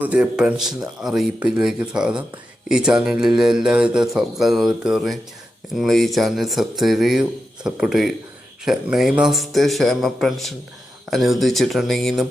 പുതിയ പെൻഷൻ അറിയിപ്പിലേക്ക് സ്വാഗതം. ഈ ചാനലിലെ എല്ലാവിധ സർക്കാർ ഓഡിറ്റോറിയം നിങ്ങൾ ഈ ചാനൽ സബ്സ്ക്രൈബ് ചെയ്യൂ സപ്പോർട്ട് ചെയ്യൂ. മെയ് മാസത്തെ ക്ഷേമ പെൻഷൻ അനുവദിച്ചിട്ടുണ്ടെങ്കിലും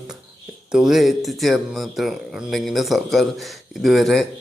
തുക എത്തിച്ചേർന്നിട്ടുണ്ടെങ്കിലും സർക്കാർ ഇതുവരെ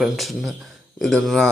പെൻഷൻ വിതരണം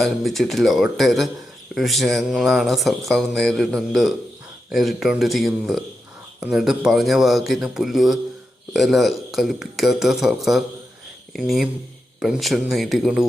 ആരംഭിച്ചിട്ടില്ല. ഒട്ടേറെ വിഷയങ്ങളാണ് സർക്കാർ നേരിടുന്നത് നേരിട്ടുകൊണ്ടിരിക്കുന്നത്. എന്നിട്ട് പറഞ്ഞ വാക്കിന് പുല്ല് വില കൽപ്പിക്കാത്ത സർക്കാർ ഇനിയും പെൻഷൻ നീട്ടിക്കൊണ്ടു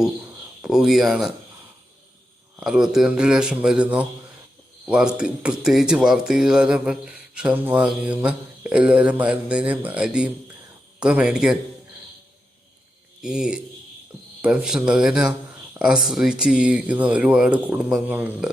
പോവുകയാണ്. അറുപത്തിരണ്ട് ലക്ഷം വരുന്നു. വാർത്തി പ്രത്യേകിച്ച് വാർത്തകാല പെൻഷൻ വാങ്ങുന്ന എല്ലാവരും മരുന്നിനും അരിയും ഒക്കെ മേടിക്കാൻ ഈ പെൻഷൻ തുകനെ ആശ്രയിച്ച് ജീവിക്കുന്ന ഒരുപാട് കുടുംബങ്ങളുണ്ട്.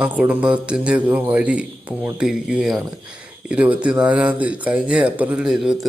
ആ കുടുംബത്തിന്റെ വഴി ഇപ്പോൾ മുട്ടിയിരിക്കുകയാണ് ഇരുപത്തിനാലാം തീയതി കഴിഞ്ഞ ഏപ്രിൽ ഇരുപത്തി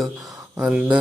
നാലിന്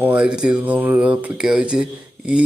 മൂവായിരത്തി ഇരുന്നൂറ് രൂപ പ്രഖ്യാപിച്ച് ഈ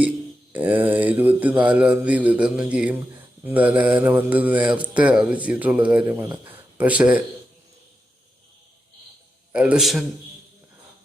ഇരുപത്തിനാലാം തീയതി വിതരണം ചെയ്യും ധനകാര്യമന്ത്രി നേരത്തെ അറിയിച്ചിട്ടുള്ള കാര്യമാണ്. പക്ഷേ എലക്ഷൻ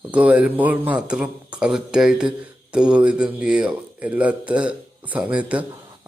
ഒക്കെ വരുമ്പോൾ മാത്രം കറക്റ്റായിട്ട് തുക വിതരണം ചെയ്യുക. അല്ലാത്ത സമയത്ത്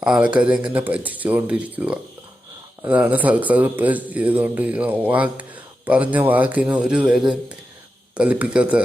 ആൾക്കാരെ എങ്ങനെ പറ്റിച്ചുകൊണ്ടിരിക്കുക. അതാണ് സർക്കാർ ഇപ്പോൾ ചെയ്തുകൊണ്ടിരിക്കുന്നത്. വാക്ക് പറഞ്ഞ വാക്കിന് ഒരു വില കൽപ്പിക്കാത്ത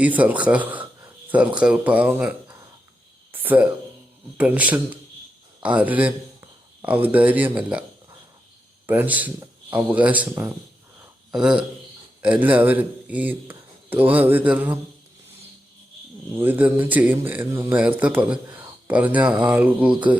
ഈ സർക്കാർ സർക്കാർ പാവങ്ങൾ പെൻഷൻ ആരുടെയും ഔദാര്യമല്ല. പെൻഷൻ അവകാശമാണ്. അത് എല്ലാവരും ഈ തുക വിതരണം വിതരണം ചെയ്യും എന്ന് നേരത്തെ പറ പറഞ്ഞ ആളുകൾക്ക്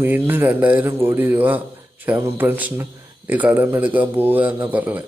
വീണ്ടും രണ്ടായിരം കോടി രൂപ ക്ഷേമ പെൻഷൻ കടമെടുക്കാൻ പോവുക എന്നാണ് പറഞ്ഞത്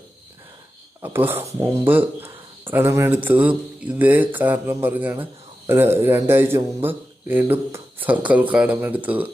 അപ്പോൾ മുമ്പ് കടമെടുത്തത് ഇതേ കാരണം പറഞ്ഞാണ് ഒരു രണ്ടാഴ്ച മുമ്പ് വീണ്ടും സർക്കാർ കടമെടുത്തത്.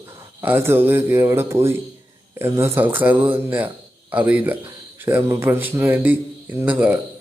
ആ തുകയ്ക്ക് എവിടെ പോയി എന്ന് സർക്കാർ തന്നെ അറിയില്ല. ക്ഷേമ പെൻഷന് വേണ്ടി ഇന്ന്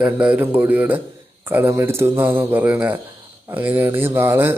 രണ്ടായിരം കോടിയുടെ കടമെടുത്തു എന്നാണ് പറയണത് അങ്ങനെയാണെങ്കിൽ നാളെ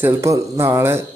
ചിലപ്പോൾ നാളെ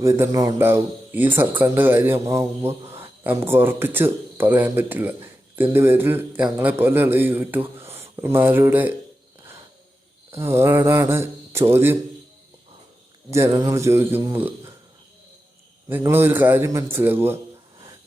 വിതരണം ഉണ്ടാവും. ഈ സർക്കാരിന്റെ കാര്യമാകുമ്പോൾ നമുക്ക് ഉറപ്പിച്ച് പറയാൻ പറ്റില്ല. ഇതിന്റെ പേരിൽ ഞങ്ങളെപ്പോലെയുള്ള യൂട്യൂബർമാരുടെ ാണ് ചോദ്യം ജനങ്ങൾ ചോദിക്കുന്നത്? നിങ്ങളൊരു കാര്യം മനസ്സിലാക്കുക.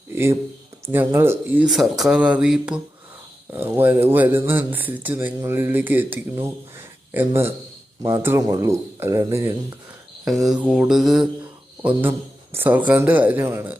ഈ ഞങ്ങൾ ഈ സർക്കാർ അറിയിപ്പ് വര വരുന്നതനുസരിച്ച് നിങ്ങളിലേക്ക് എത്തിക്കുന്നു എന്ന് മാത്രമുള്ളൂ. അല്ലാണ്ട് ഞങ്ങൾ കൂടുതൽ ഒന്നും സർക്കാരിന്റെ കാര്യമാണ്.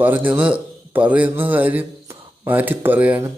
പറഞ്ഞത് പറയുന്ന കാര്യം മാറ്റി പറയാനും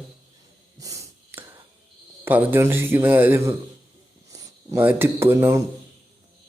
പറഞ്ഞുകൊണ്ടിരിക്കുന്ന കാര്യം മാറ്റി പുനർ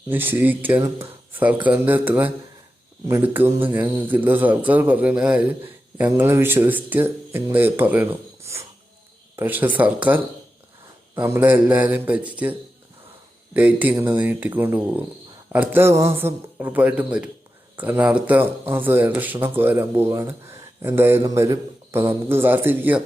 നിശ്ചയിക്കാനും സർക്കാരിന്റെ അത്ര മിടുക്കൊന്നും ഞങ്ങൾക്കില്ല. സർക്കാർ പറയുന്ന കാര്യം ഞങ്ങളെ വിശ്വസിച്ച് നിങ്ങളെ പറയണം. പക്ഷെ സർക്കാർ നമ്മളെ എല്ലാവരെയും പറ്റിച്ച് ഡേറ്റ് ഇങ്ങനെ നീട്ടിക്കൊണ്ട് പോകുന്നു. അടുത്ത മാസം ഉറപ്പായിട്ടും വരും. കാരണം അടുത്ത മാസം ഇലക്ഷനൊക്കെ വരാൻ പോവുകയാണ് എന്തായാലും വരും. അപ്പം നമുക്ക് കാത്തിരിക്കാം.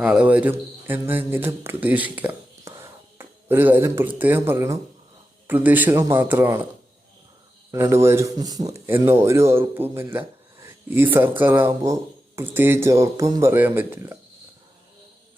നാളെ വരും എന്നെങ്കിലും പ്രതീക്ഷിക്കാം. ഒരു കാര്യം പ്രത്യേകം പറയണം. പ്രതീക്ഷകൾ മാത്രമാണ്. അല്ലാണ്ട് വരും എന്ന ഒരു ഉറപ്പുമില്ല. ഈ സർക്കാരാകുമ്പോൾ പ്രത്യേകിച്ച് ഉറപ്പും പറയാൻ പറ്റില്ല.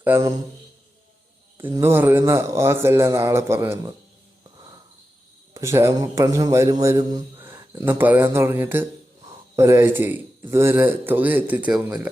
കാരണം ഇന്ന് പറയുന്ന വാക്കല്ല നാളെ പറയുന്നത്. പക്ഷെ പെൻഷൻ വരും വരും എന്ന് പറയാൻ തുടങ്ങിയിട്ട് ഒരാഴ്ചയായി. ഇതുവരെ തുക എത്തിച്ചേർന്നില്ല.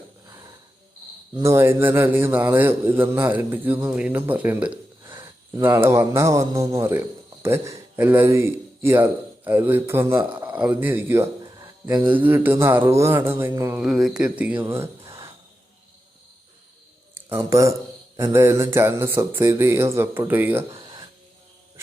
ഇന്ന് വൈകുന്നേരം അല്ലെങ്കിൽ നാളെ ഇതെണ്ണം ആരംഭിക്കുമെന്ന് വീണ്ടും പറയുന്നുണ്ട് നാളെ വന്നാൽ വന്നു എന്ന് പറയും. അപ്പം എല്ലാവരും ഈ- അറിയിപ്പ് ഒന്ന് അറിഞ്ഞിരിക്കുക. ഞങ്ങൾക്ക് കിട്ടുന്ന അറിവാണ് നിങ്ങളിലേക്ക് എത്തിക്കുന്നത്. അപ്പോൾ എന്തായാലും ചാനൽ സബ്സ്ക്രൈബ് ചെയ്യുക സപ്പോർട്ട് ചെയ്യുക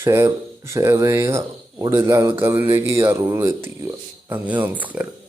ഷെയർ ഷെയർ ചെയ്യുക. കൂടുതൽ ആൾക്കാരിലേക്ക് ഈ അറിവുകൾ എത്തിക്കുക. നന്ദി നമസ്കാരം